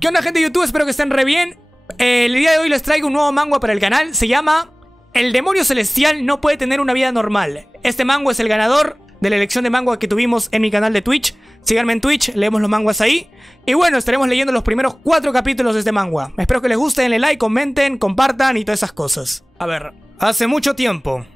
¿Qué onda gente de YouTube? Espero que estén re bien. Eh, el día de hoy les traigo un nuevo manga para el canal. Se llama El demonio celestial no puede tener una vida normal. Este mango es el ganador de la elección de manga que tuvimos en mi canal de Twitch. Síganme en Twitch, leemos los manguas ahí. Y bueno, estaremos leyendo los primeros cuatro capítulos de este manga. Espero que les guste, denle like, comenten, compartan y todas esas cosas. A ver, hace mucho tiempo,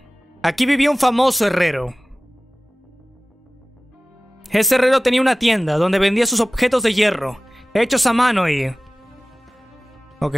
aquí vivía un famoso herrero. Ese herrero tenía una tienda donde vendía sus objetos de hierro, hechos a mano y... Ok.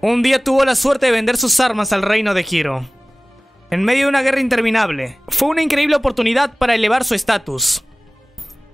Un día tuvo la suerte de vender sus armas al reino de Hiro. En medio de una guerra interminable, fue una increíble oportunidad para elevar su estatus.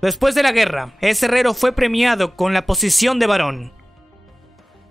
Después de la guerra, ese herrero fue premiado con la posición de varón.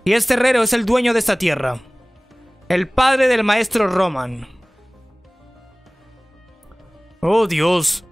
Y este herrero es el dueño de esta tierra. El padre del maestro Roman. Oh Dios,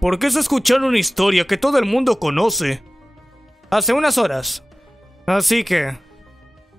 ¿por qué se escucharon una historia que todo el mundo conoce? Hace unas horas. Así que...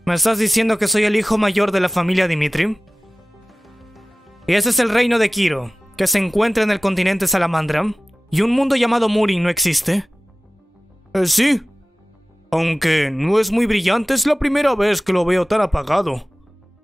¿Me estás diciendo que soy el hijo mayor de la familia Dimitri? Y ese es el reino de Kiro, que se encuentra en el continente Salamandra, y un mundo llamado Murin no existe. Eh, sí. Aunque no es muy brillante, es la primera vez que lo veo tan apagado.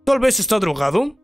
Tal vez está drogado.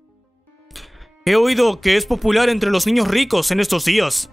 He oído que es popular entre los niños ricos en estos días.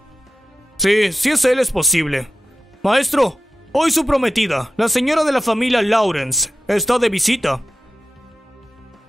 Sí, si es él es posible. Maestro, hoy su prometida, la señora de la familia Lawrence, está de visita.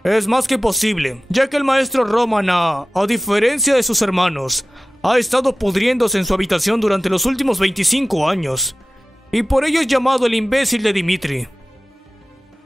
Es más que posible, ya que el maestro Roman, a, a diferencia de sus hermanos, ha estado pudriéndose en su habitación durante los últimos 25 años. Y por ello es llamado el imbécil de Dimitri.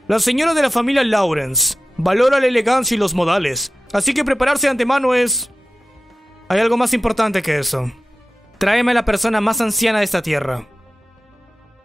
La señora de la familia Lawrence valora la elegancia y los modales, así que prepararse de antemano es... Hay algo más importante que eso. Tráeme a la persona más anciana de esta tierra.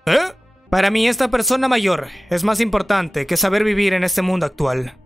¿Eh? Para mí esta persona mayor es más importante que saber vivir en este mundo actual.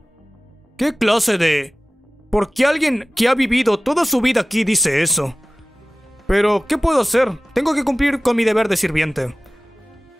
¿Qué clase de...? ¿Por qué alguien que ha vivido toda su vida aquí dice eso? Pero, ¿qué puedo hacer? Tengo que cumplir con mi deber de sirviente.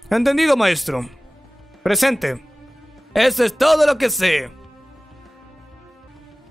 Entendido, maestro. Presente. Eso es todo lo que sé.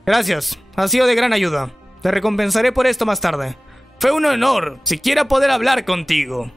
Gracias, ha sido de gran ayuda. Te recompensaré por esto más tarde. Fue un honor, siquiera poder hablar contigo.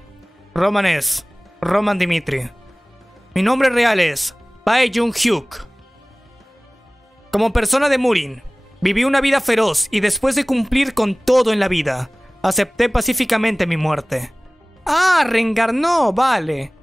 Roman es Roman Dimitri. Mi nombre real es Bae Jung Hyuk. Como persona de Murin, viví una vida feroz y después de cumplir con todo en la vida, acepté pacíficamente mi muerte. Ah, reencarnó, vale.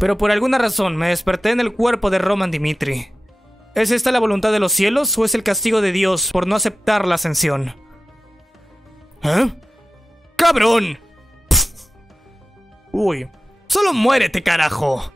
Pero por alguna razón me desperté en el cuerpo de Roman Dimitri. ¿Es esta la voluntad de los cielos o es el castigo de Dios por no aceptar la ascensión? ¿Eh? ¡Cabrón! Uy, solo muérete, carajo.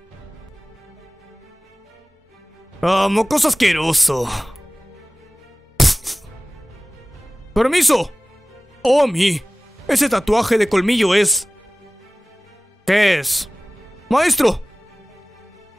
Ah, asqueroso. ¡Permiso! ¡Omi! Ese tatuaje de colmillo es... ¿Qué es? ¡Maestro!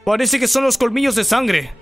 Parece que son los colmillos de sangre.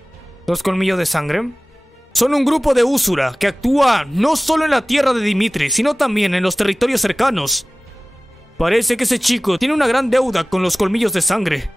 ¿Los colmillos de sangre? Son un grupo de Usura que actúa no solo en la tierra de Dimitri, sino también en los territorios cercanos. Parece que ese chico tiene una gran deuda con los colmillos de sangre.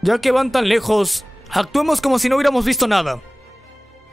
Ya que van tan lejos, actuemos como si no hubiéramos visto nada.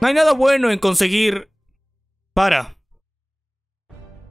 No hay nada bueno en conseguir... Para.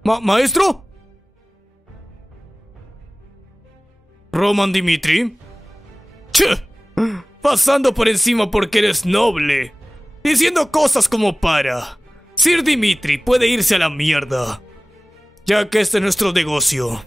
Ma ¿Maestro? ¿Roman Dimitri? ¡Che! Pasando por encima porque eres noble. Diciendo cosas como para. Sir Dimitri puede irse a la mierda. Ya que este es nuestro negocio.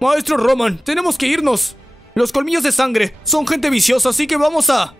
Maestro Roman, tenemos que irnos. Los colmillos de sangre son gente viciosa, así que vamos a...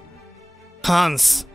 Hans.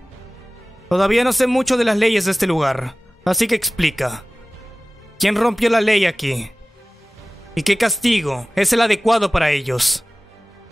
Todavía no sé mucho de las leyes de este lugar, así que explica. ¿Quién rompió la ley aquí? ¿Y qué castigo es el adecuado para ellos?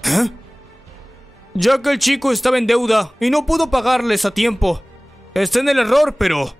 ¿Eh? Ya que el chico estaba en deuda y no pudo pagarles a tiempo. Está en el error, pero...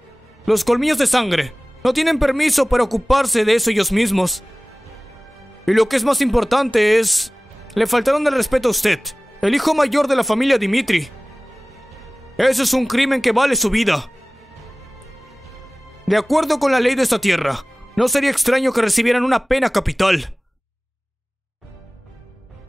Los colmillos de sangre no tienen permiso para ocuparse de eso ellos mismos. Y lo que es más importante es... Le faltaron el respeto a usted, el hijo mayor de la familia Dimitri. Eso es un crimen que vale su vida. De acuerdo con la ley de esta tierra, no sería extraño que recibieran una pena capital.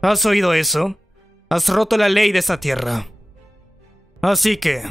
¿Has oído eso? Has roto la ley de esta tierra. Así que,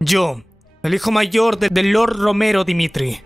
yo, el hijo mayor de, de Lord Romero Dimitri,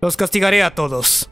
los castigaré a todos.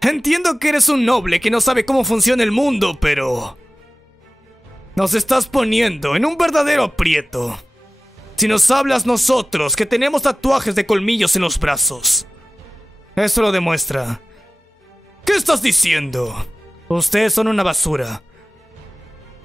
Entiendo que eres un noble que no sabe cómo funciona el mundo, pero... Nos estás poniendo en un verdadero aprieto. Si nos hablas nosotros que tenemos tatuajes de colmillos en los brazos. Eso lo demuestra. ¿Qué estás diciendo? Ustedes son una basura.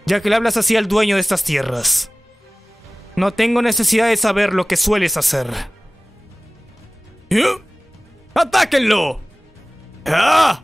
Ya que le hablas así al dueño de estas tierras. No tengo necesidad de saber lo que sueles hacer. ¿Eh? ¡Atáquenlo! ¡Ah!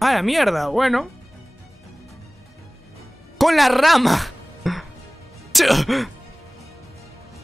¡Ah, la mierda! Bueno. ¡Con la rama!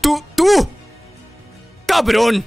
¡Tú! ¡Tú! ¡Cabrón!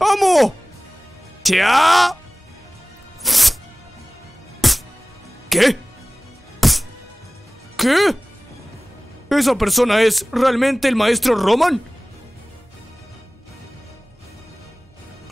¡Amo! ¿Qué? ¿Qué? ¿Esa persona es realmente el maestro Roman?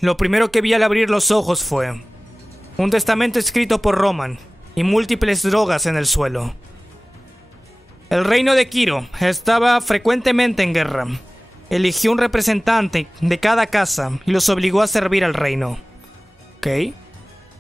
Lo primero que vi al abrir los ojos fue un testamento escrito por Roman y múltiples drogas en el suelo. El reino de Kiro estaba frecuentemente en guerra. Eligió un representante de cada casa y los obligó a servir al reino. ¿Ok?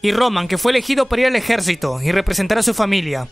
Y Roman, que fue elegido para ir al ejército y representar a su familia,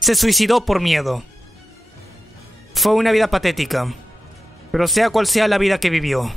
se suicidó por miedo. Fue una vida patética, pero sea cual sea la vida que vivió,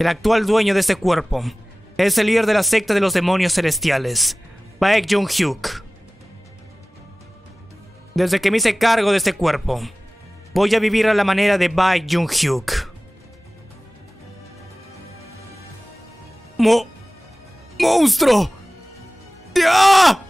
el actual dueño de este cuerpo es el líder de la secta de los demonios celestiales, Baek Jung-hyuk. Desde que me hice cargo de este cuerpo, voy a vivir a la manera de Baek Jung-hyuk. ¡Mo... ¡Monstruo! ¡Ya!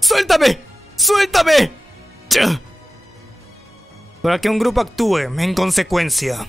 ¡Suéltame! ¡Suéltame! ¡Ya! Para que un grupo actúe en consecuencia,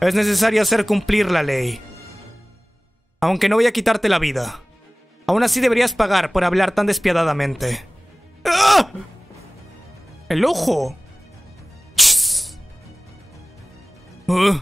es necesario hacer cumplir la ley. Aunque no voy a quitarte la vida, aún así deberías pagar por hablar tan despiadadamente. ¡Ah! ¡El ojo! Uh,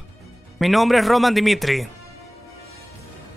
mi nombre es Roman Dimitri.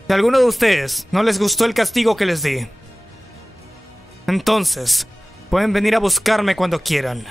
Si alguno de ustedes no les gustó el castigo que les di, entonces pueden venir a buscarme cuando quieran.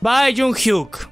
Bye, Jung Hyuk.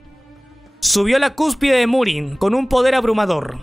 Subió a la cúspide de Murin con un poder abrumador.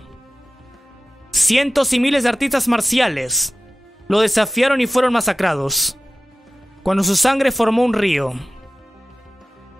Cientos y miles de artistas marciales lo desafiaron y fueron masacrados. Cuando su sangre formó un río,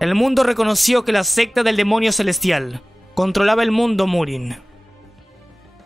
el mundo reconoció que la secta del demonio celestial controlaba el mundo Murin.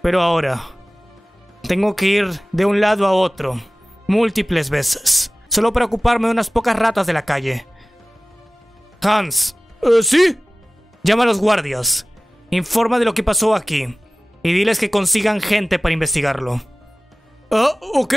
Pero ahora, tengo que ir de un lado a otro, múltiples veces, solo para ocuparme de unas pocas ratas de la calle. Hans. ¿Eh, ¿Sí? Llama a los guardias. Informa de lo que pasó aquí. Y diles que consigan gente para investigarlo. Ah, ok.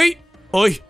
Hoy.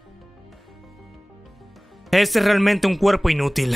Este es realmente un cuerpo inútil.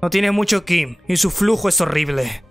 No tiene mucho ki y su flujo es horrible.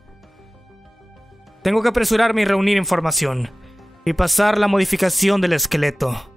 Tengo que apresurarme y reunir información y pasar la modificación del esqueleto.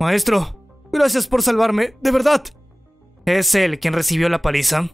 Maestro, gracias por salvarme, de verdad. ¿Es él quien recibió la paliza?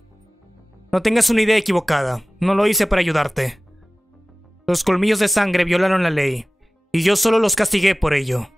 No tengas una idea equivocada, no lo hice para ayudarte. Los colmillos de sangre violaron la ley, y yo solo los castigué por ello.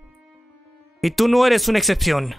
Y tú no eres una excepción.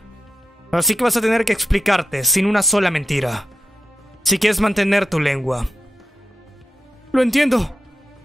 Así que vas a tener que explicarte sin una sola mentira. Si quieres mantener tu lengua. Lo entiendo.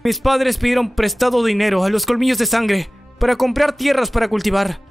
Mis padres pidieron prestado dinero a los colmillos de sangre para comprar tierras para cultivar.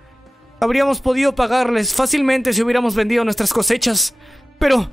Habríamos podido pagarles fácilmente si hubiéramos vendido nuestras cosechas. Pero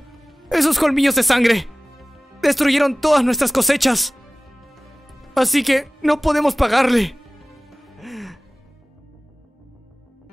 esos colmillos de sangre destruyeron todas nuestras cosechas. Así que no podemos pagarle.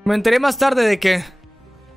Me enteré más tarde de que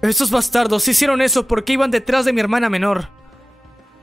esos bastardos hicieron eso porque iban detrás de mi hermana menor.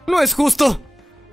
No es justo.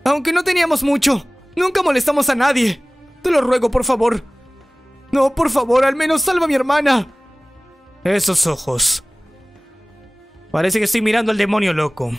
Aunque no teníamos mucho, Nunca molestamos a nadie. Te lo ruego, por favor. No, por favor, al menos salva a mi hermana. Esos ojos. Parece que estoy mirando al demonio loco,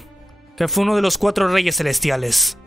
que fue uno de los cuatro reyes celestiales.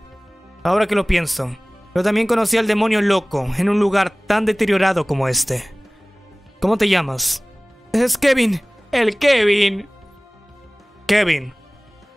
Ahora que lo pienso, yo también conocí al demonio loco en un lugar tan deteriorado como este. ¿Cómo te llamas? Es Kevin. El Kevin. Kevin.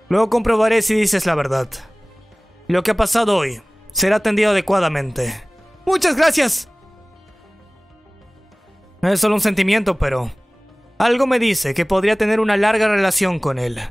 Luego comprobaré si dices la verdad. Lo que ha pasado hoy será atendido adecuadamente. Muchas gracias. Es solo un sentimiento, pero... Algo me dice que podría tener una larga relación con él.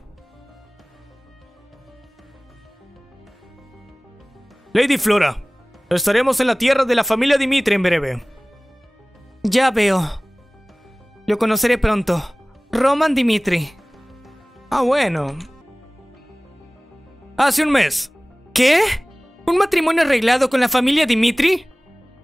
Lady Flora, estaremos en la tierra de la familia Dimitri en breve. Ya veo. Lo conoceré pronto. Roman Dimitri. Ah, bueno. Hace un mes. ¿Qué? ¿Un matrimonio arreglado con la familia Dimitri?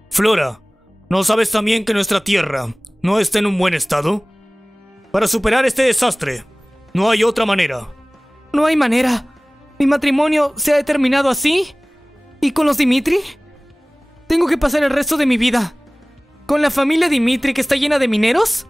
Flora, ¿no sabes también que nuestra tierra no está en un buen estado? Para superar este desastre, no hay otra manera. No hay manera. ¿Mi matrimonio se ha determinado así? ¿Y con los Dimitri? Tengo que pasar el resto de mi vida. ¿Con la familia Dimitri que está llena de mineros?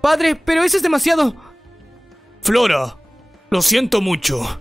Padre, pero eso es demasiado. Flora, lo siento mucho.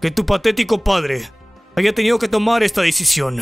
Que tu patético padre haya tenido que tomar esta decisión.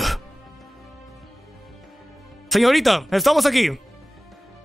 Señorita, estamos aquí.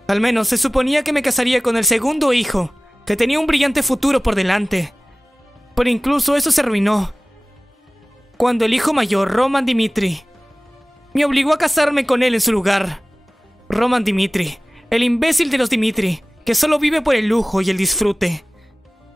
Al menos se suponía que me casaría con el segundo hijo, que tenía un brillante futuro por delante. Pero incluso eso se arruinó. Cuando el hijo mayor, Roman Dimitri, me obligó a casarme con él en su lugar. Roman Dimitri, el imbécil de los Dimitri, que solo vive por el lujo y el disfrute.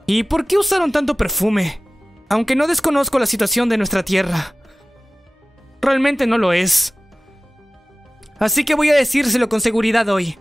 ¿Y por qué usaron tanto perfume? Aunque no desconozco la situación de nuestra tierra. Realmente no lo es. Así que voy a decírselo con seguridad hoy.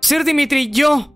Sir Dimitri, yo...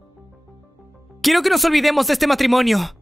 Quiero que nos olvidemos de este matrimonio.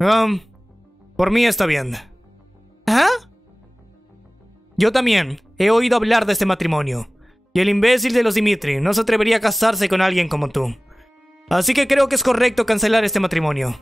Um, por mí está bien. ¿Ah? Yo también he oído hablar de este matrimonio. Y el imbécil de los Dimitri no se atrevería a casarse con alguien como tú. Así que creo que es correcto cancelar este matrimonio.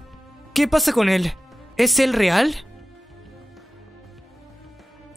¿Qué pasa con él? ¿Es él real?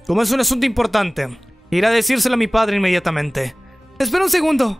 Como es un asunto importante, iré a decírselo a mi padre inmediatamente. Espera un segundo.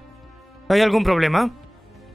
¿Hay algún problema?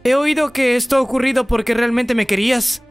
He oído que esto ha ocurrido porque realmente me querías.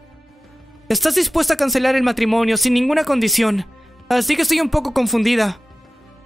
Estás dispuesta a cancelar el matrimonio sin ninguna condición, así que estoy un poco confundida.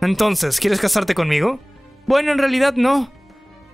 Entonces, ¿quieres casarte conmigo? Bueno, en realidad no.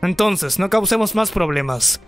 Entonces, no causemos más problemas.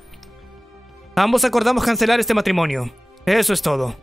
Ambos acordamos cancelar este matrimonio. Eso es todo.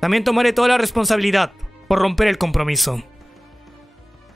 También tomaré toda la responsabilidad por romper el compromiso.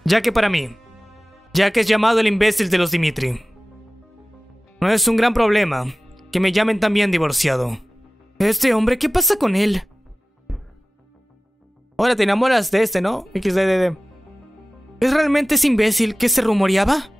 Ya que para mí, ya que es llamado el imbécil de los Dimitri, no es un gran problema que me llamen también divorciado. Este hombre, ¿qué pasa con él? Ahora te enamoras de este, ¿no? ¿Es realmente ese imbécil que se rumoreaba?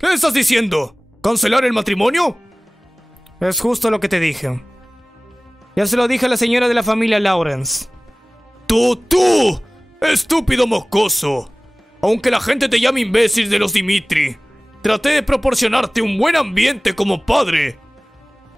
¿Qué estás diciendo? ¿Cancelar el matrimonio? Es justo lo que te dije. Ya se lo dije a la señora de la familia Lawrence. ¡Tú, tú! ¡Estúpido mocoso! Aunque la gente te llame imbécil de los Dimitri, traté de proporcionarte un buen ambiente como padre.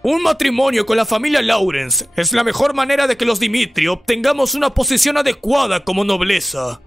Un matrimonio con la familia Lawrence es la mejor manera de que los Dimitri obtengamos una posición adecuada como nobleza.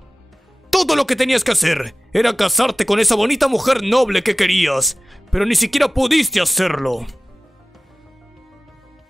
Todo lo que tenías que hacer era casarte con esa bonita mujer noble que querías, pero ni siquiera pudiste hacerlo.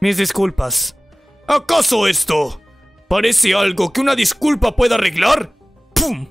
Mis disculpas. ¿Acaso esto parece algo que una disculpa pueda arreglar? ¡Pum!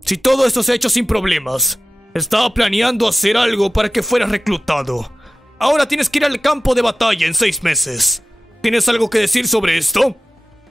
Si todo esto se ha hecho sin problemas, estaba planeando hacer algo para que fueras reclutado. Ahora tienes que ir al campo de batalla en seis meses. ¿Tienes algo que decir sobre esto?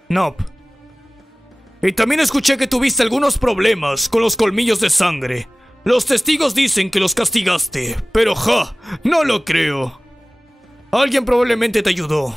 No. Y también escuché que tuviste algunos problemas con los colmillos de sangre. Los testigos dicen que los castigaste, pero ja, no lo creo. Alguien probablemente te ayudó.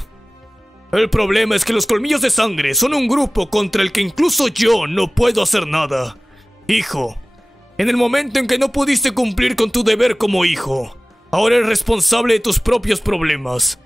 El problema es que los colmillos de sangre son un grupo contra el que incluso yo no puedo hacer nada. Hijo, en el momento en que no pudiste cumplir con tu deber como hijo, ahora eres responsable de tus propios problemas.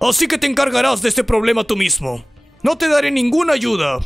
Así que te encargarás de este problema tú mismo. No te daré ninguna ayuda.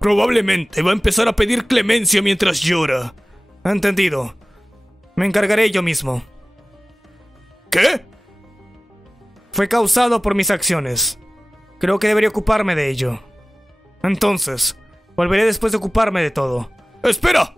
Probablemente va a empezar a pedir clemencia mientras llora. Entendido. Me encargaré yo mismo. ¿Qué? Fue causado por mis acciones. Creo que debería ocuparme de ello. Entonces, Volveré después de ocuparme de todo. ¡Espera!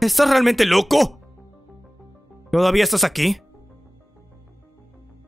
¿Estás realmente loco? ¿Todavía estás aquí?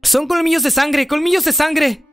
Son colmillos de sangre, colmillos de sangre.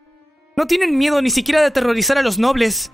No tienen miedo ni siquiera de aterrorizar a los nobles.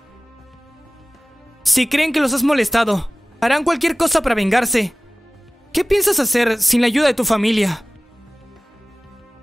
Si creen que los has molestado, harán cualquier cosa para vengarse. ¿Qué piensas hacer sin la ayuda de tu familia?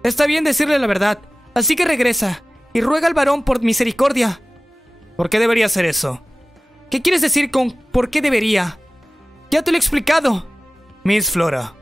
Está bien decirle la verdad, así que regresa y ruega al varón por misericordia. ¿Por qué debería hacer eso? ¿Qué quieres decir con por qué debería? Ya te lo he explicado. Miss Flora,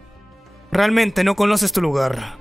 realmente no conoces tu lugar.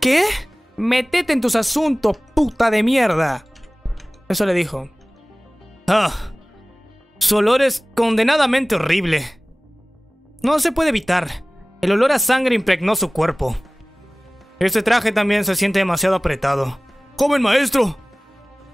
¿Qué? Metete en tus asuntos, puta de mierda. Eso le dijo. Ah, su olor es condenadamente horrible. No se puede evitar. El olor a sangre impregnó su cuerpo. Este traje también se siente demasiado apretado. Joven maestro,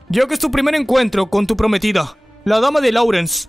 ya que es tu primer encuentro con tu prometida, la dama de Lawrence,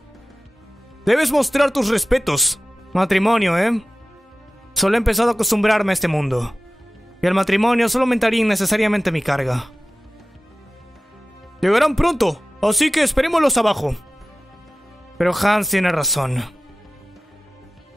debes mostrar tus respetos. Matrimonio, ¿eh? Solo he empezado a acostumbrarme a este mundo. Y el matrimonio solo aumentaría innecesariamente mi carga. Llegarán pronto, así que esperémoslos abajo. Pero Hans tiene razón.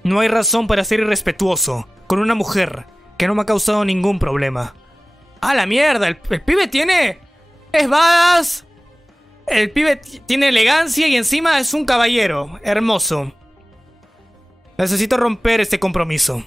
No hay razón para ser irrespetuoso con una mujer que no me ha causado ningún problema. ¡Ah, la mierda! El, pibe tiene... Es badass. El pibe tiene elegancia y encima es un caballero. Hermoso. Necesito romper este compromiso.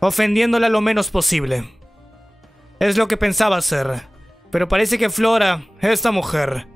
Ofendiéndola lo menos posible. Es lo que pensaba hacer. Pero parece que Flora, esta mujer,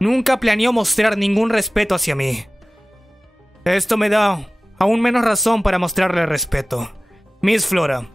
nunca planeó mostrar ningún respeto hacia mí. Esto me da aún menos razón para mostrarle respeto. Miss Flora,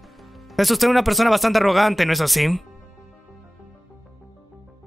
es usted una persona bastante arrogante, ¿no es así?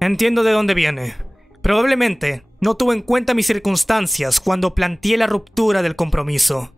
Entiendo de dónde viene. Probablemente no tuvo en cuenta mis circunstancias cuando planteé la ruptura del compromiso.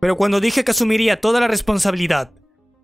Pero cuando dije que asumiría toda la responsabilidad,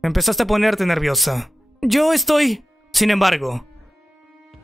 empezaste a ponerte nerviosa. Yo estoy... Sin embargo,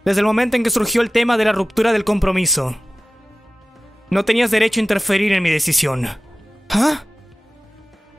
desde el momento en que surgió el tema de la ruptura del compromiso, no tenías derecho a interferir en mi decisión. ¿Ah?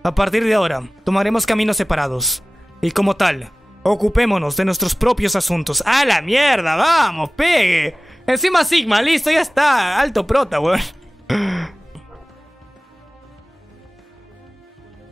A partir de ahora, tomaremos caminos separados. Y como tal, ocupémonos de nuestros propios asuntos. ¡A la mierda! ¡Vamos, pegue! Encima Sigma, listo, ya está. Alto prota, weón.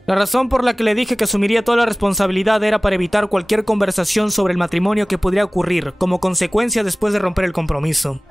La razón por la que le dije que asumiría toda la responsabilidad era para evitar cualquier conversación sobre el matrimonio que podría ocurrir como consecuencia después de romper el compromiso.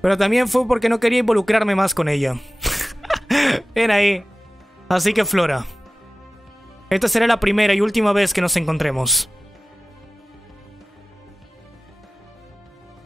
Pero también fue porque no quería involucrarme más con ella. Ven ahí. Así que Flora, esta será la primera y última vez que nos encontremos.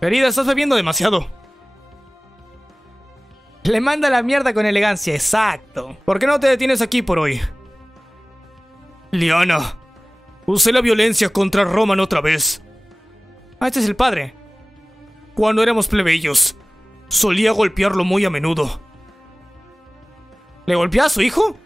Querida, estás bebiendo demasiado. Le manda la mierda con elegancia, exacto. ¿Por qué no te detienes aquí por hoy? Liana, usé la violencia contra Roman otra vez. Ah, este es el padre. Cuando éramos plebeyos, solía golpearlo muy a menudo. ¿Le golpeó a su hijo?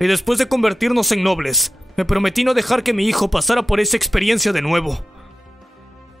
Y después de convertirnos en nobles, me prometí no dejar que mi hijo pasara por esa experiencia de nuevo.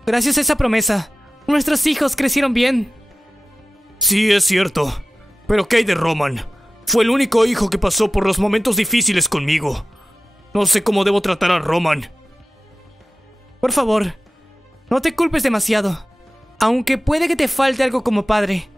Gracias a esa promesa, nuestros hijos crecieron bien. Sí, es cierto. Pero ¿qué hay de Roman? Fue el único hijo que pasó por los momentos difíciles conmigo. No sé cómo debo tratar a Roman. Por favor, no te culpes demasiado. Aunque puede que te falte algo como padre.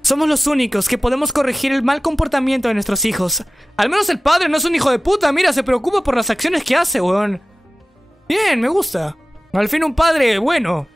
Somos los únicos que podemos corregir el mal comportamiento de nuestros hijos. Al menos el padre no es un hijo de puta, mira, se preocupa por las acciones que hace, weón. Bien, me gusta. Al fin un padre bueno.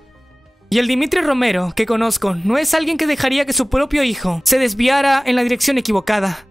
Y el Dimitri Romero, que conozco, no es alguien que dejaría que su propio hijo se desviara en la dirección equivocada.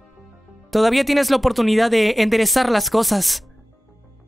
Todavía tienes la oportunidad de enderezar las cosas.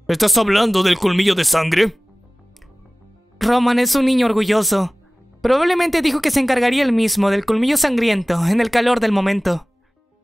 ¿Estás hablando del colmillo de sangre? Roman es un niño orgulloso. Probablemente dijo que se encargaría él mismo del colmillo sangriento en el calor del momento.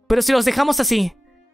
Pero si los dejamos así,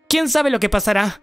¿quién sabe lo que pasará?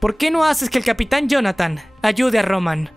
¿Por qué no haces que el capitán Jonathan ayude a Roman?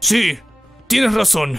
Sí, tienes razón.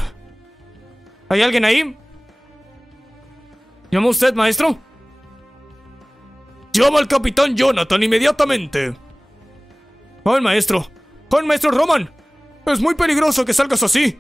¿Hay alguien ahí? ¿Llama usted, maestro? Llama al capitán Jonathan inmediatamente. ¡Joven maestro! ¡Joven maestro Roman! Es muy peligroso que salgas así.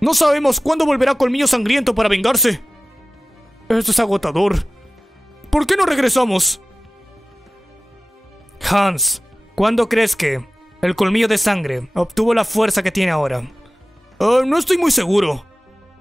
No sabemos cuándo volverá Colmillo Sangriento para vengarse. Esto es agotador. ¿Por qué no regresamos? Hans, ¿cuándo crees que el Colmillo de Sangre obtuvo la fuerza que tiene ahora? Uh, no estoy muy seguro.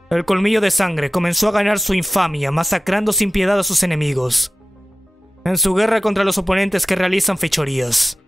El Colmillo de Sangre comenzó a ganar su infamia masacrando sin piedad a sus enemigos. En su guerra contra los oponentes que realizan fechorías.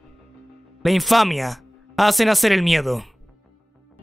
La infamia hace nacer el miedo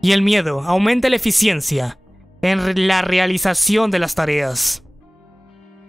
y el miedo aumenta la eficiencia en la realización de las tareas.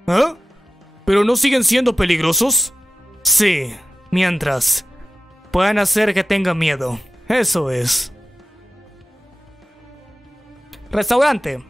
¿Eh? ¿Pero no siguen siendo peligrosos? Sí, mientras puedan hacer que tengan miedo. Eso es. Restaurante.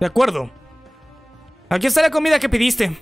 De acuerdo. Aquí está la comida que pediste.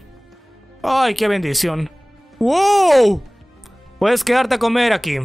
Ay, qué bendición. ¡Wow! Puedes quedarte a comer aquí.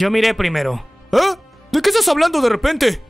Yo miré primero. ¿Eh? ¿De qué estás hablando de repente?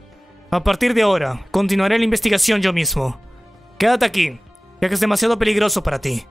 A partir de ahora, continuaré la investigación yo mismo. Quédate aquí, ya que es demasiado peligroso para ti.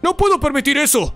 No puedo permitir eso.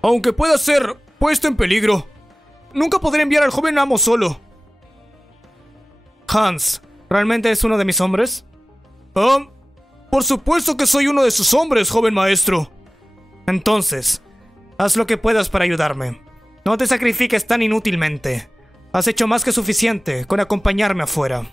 Aunque pueda ser puesto en peligro, nunca podré enviar al joven amo solo. Hans, ¿realmente es uno de mis hombres? Ah, por supuesto que soy uno de sus hombres, joven maestro. Entonces, haz lo que puedas para ayudarme. No te sacrifiques tan inútilmente. Has hecho más que suficiente con acompañarme afuera.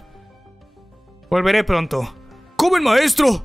Volveré pronto. ¡Joven maestro!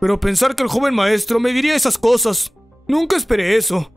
Pero pensar que el joven maestro me diría esas cosas. Nunca esperé eso.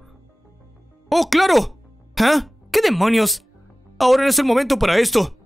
¡Oh, claro! ¿Eh? ¿Qué demonios? Ahora no es el momento para esto.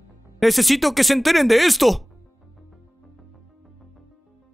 Necesito que se enteren de esto.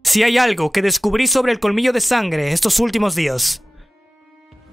Si hay algo que descubrí sobre el colmillo de sangre estos últimos días,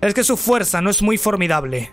es que su fuerza no es muy formidable.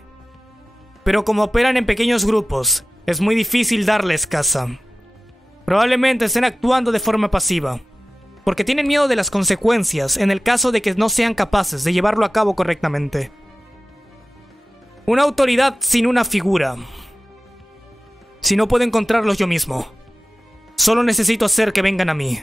Pero como operan en pequeños grupos, es muy difícil darles caza. Probablemente estén actuando de forma pasiva, porque tienen miedo de las consecuencias en el caso de que no sean capaces de llevarlo a cabo correctamente. Una autoridad sin una figura. Si no puedo encontrarlos yo mismo, solo necesito hacer que vengan a mí.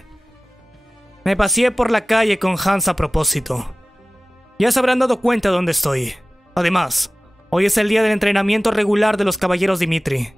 Me paseé por la calle con Hans a propósito. Ya se habrán dado cuenta de dónde estoy. Además, hoy es el día del entrenamiento regular de los caballeros Dimitri.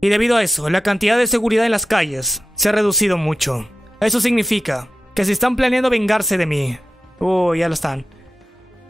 Y debido a eso, la cantidad de seguridad en las calles se ha reducido mucho. Eso significa que si están planeando vengarse de mí... Oh, ya lo están.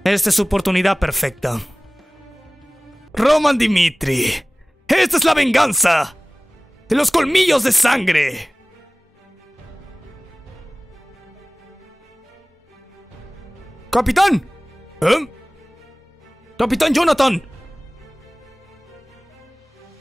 Esta es su oportunidad perfecta. Roman Dimitri. Esta es la venganza. De los colmillos de sangre. ¡Capitán! ¿Eh? ¡Capitán Jonathan!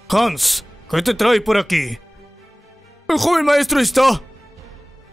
Hans, ¿qué te trae por aquí? El joven maestro está...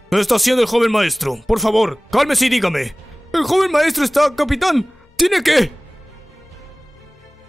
¿Qué está haciendo el joven maestro? Por favor, cálmese y dígame. El joven maestro está... Capitán, tiene que...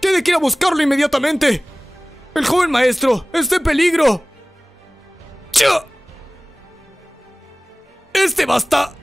Tiene que ir a buscarlo inmediatamente. El joven maestro está en peligro. ¡Cha! Este basta.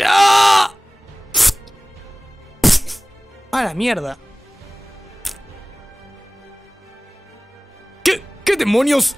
¡Ya! ¡A la mierda! ¿Qué, qué demonios?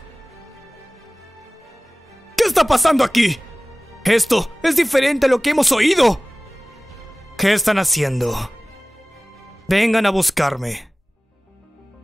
¿Qué está pasando aquí? Esto es diferente a lo que hemos oído. ¿Qué están haciendo? Vengan a buscarme.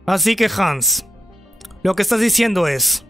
Así que Hans, lo que estás diciendo es...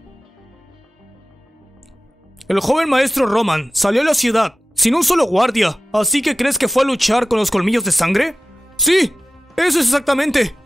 El joven maestro Roman salió a la ciudad sin un solo guardia, ¿así que crees que fue a luchar con los colmillos de sangre? Sí, eso es exactamente.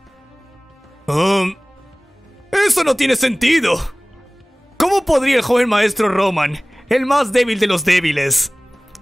Um, eso no tiene sentido. ¿Cómo podría el joven maestro Roman, el más débil de los débiles,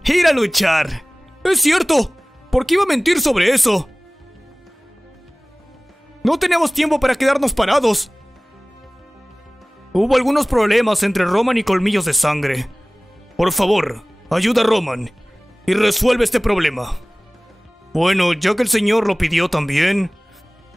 ir a luchar? Es cierto, ¿por qué iba a mentir sobre eso? No teníamos tiempo para quedarnos parados. Hubo algunos problemas entre Roman y Colmillos de Sangre. Por favor, ayuda a Roman y resuelve este problema. Bueno, ya que el señor lo pidió también.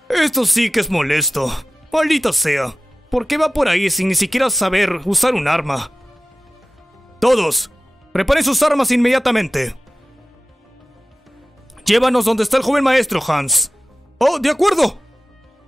Esto sí que es molesto. Maldita sea. ¿Por qué va por ahí sin ni siquiera saber usar un arma? Todos, preparen sus armas inmediatamente. Llévanos donde está el joven maestro, Hans. Oh, de acuerdo.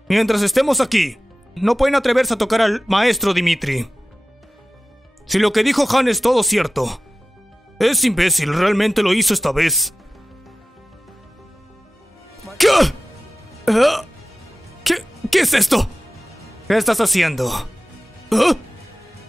Mientras estemos aquí, no pueden atreverse a tocar al maestro Dimitri. Si lo que dijo Han es todo cierto, es imbécil, realmente lo hizo esta vez. ¿Qué? ¿Ah? ¿Qué, ¿Qué es esto? ¿Qué estás haciendo? ¿Ah?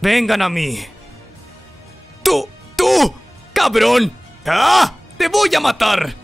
Vengan a mí. ¡Tú! ¡Tú! ¡Cabrón! ¡Ah! ¡Te voy a matar!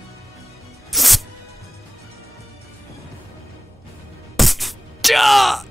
¡Ya!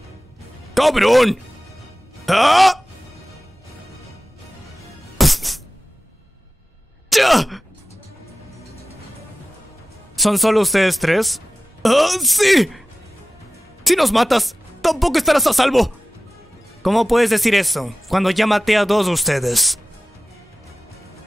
¡Cabrón! ¡Ah! ¿Son solo ustedes tres? ¡Ah, sí! Si nos matas, tampoco estarás a salvo. ¿Cómo puedes decir eso cuando ya maté a dos de ustedes?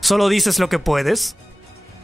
¿Solo dices lo que puedes?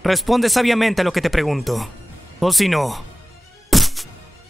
Responde sabiamente a lo que te pregunto. O si no...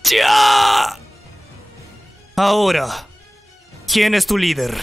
¡Ya! Ahora, ¿quién es tu líder?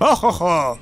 ¡Ja, ja, ja!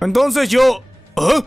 Entonces yo... ¿Ah?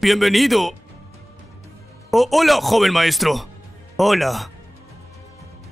Bienvenido. Oh, hola, joven maestro. Hola.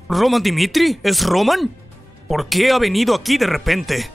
¿Roman Dimitri? ¿Es Roman? ¿Por qué ha venido aquí de repente?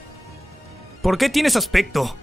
¿Por qué tiene ese aspecto?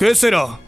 ¿Qué será?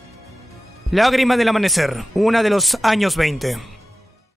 Lágrima del amanecer, una de los años 20.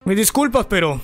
Me disculpas, pero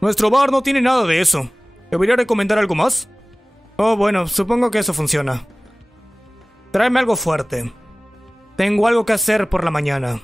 nuestro bar no tiene nada de eso. ¿Debería recomendar algo más? Oh, bueno, supongo que eso funciona. Tráeme algo fuerte. Tengo algo que hacer por la mañana.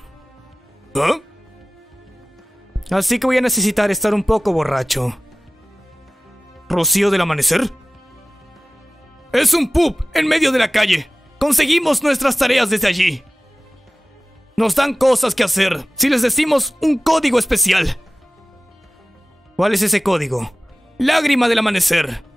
¿Ah? Así que voy a necesitar estar un poco borracho. ¿Rocío del amanecer? Es un pub en medio de la calle. Conseguimos nuestras tareas desde allí. Nos dan cosas que hacer si les decimos un código especial. ¿Cuál es ese código? Lágrima del amanecer.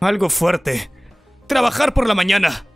Algo fuerte. Trabajar por la mañana.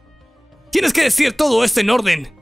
Tienes que decir todo esto en orden.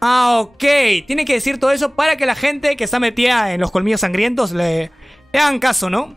Ah, ok. Tiene que decir todo eso para que la gente que está metida en los colmillos sangrientos le, le hagan caso, ¿no?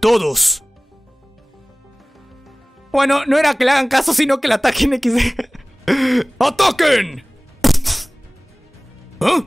Todos. Bueno, no era que le hagan caso, sino que le ataquen X. ¡Ataquen! ¿Ah?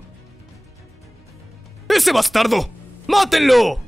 ¡Ese bastardo! ¡Mátenlo!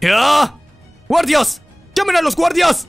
¡Ya! ¡Guardias! ¡Llamen a los guardias!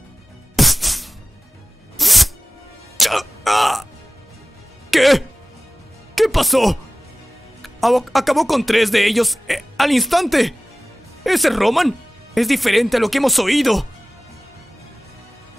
¿Qué? ¿Qué pasó? Acabó con tres de ellos eh, al instante. ¿Ese Roman? Es diferente a lo que hemos oído.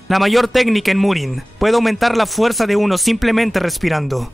La mayor técnica en Murin puede aumentar la fuerza de uno simplemente respirando.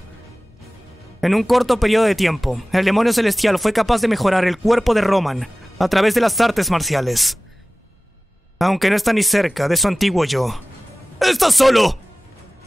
En un corto periodo de tiempo, el demonio celestial fue capaz de mejorar el cuerpo de Roman a través de las artes marciales. Aunque no está ni cerca de su antiguo yo. ¡Estás solo!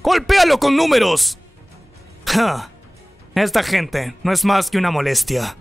¡Golpéalo con números! ¡Ja! Esta gente no es más que una molestia.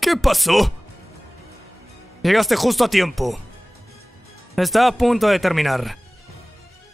¿Qué pasó? Llegaste justo a tiempo. Estaba a punto de terminar.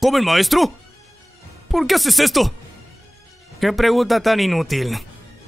¿Joven maestro? ¿Por qué haces esto? ¿Qué pregunta tan inútil?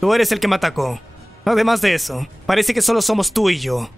Tú eres el que me atacó. Además de eso, parece que solo somos tú y yo.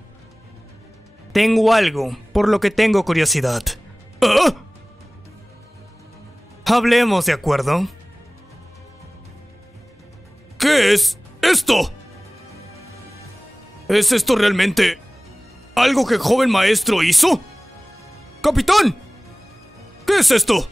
Tengo algo por lo que tengo curiosidad. ¿Ah? Hablemos, ¿de acuerdo? ¿Qué es esto? ¿Es esto realmente algo que el joven maestro hizo? ¡Capitán! ¿Qué es esto?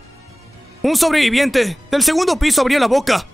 Un sobreviviente del segundo piso abrió la boca.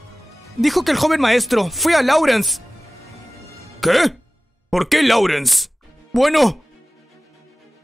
Dijo que el joven maestro fue a Lawrence. ¿Qué? ¿Por qué Lawrence? Bueno,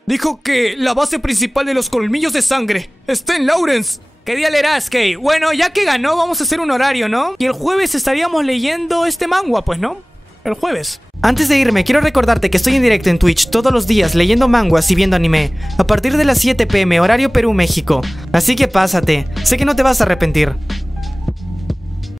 dijo que la base principal de los colmillos de sangre está en Lawrence. ¿Qué día leerás, Kay? Bueno, ya que ganó, vamos a hacer un horario, ¿no? Y el jueves estaríamos leyendo este manga, pues, ¿no? El jueves. Antes de irme, quiero recordarte que estoy en directo en Twitch todos los días leyendo manguas y viendo anime, a partir de las 7 pm horario Perú-México. Así que pásate, sé que no te vas a arrepentir.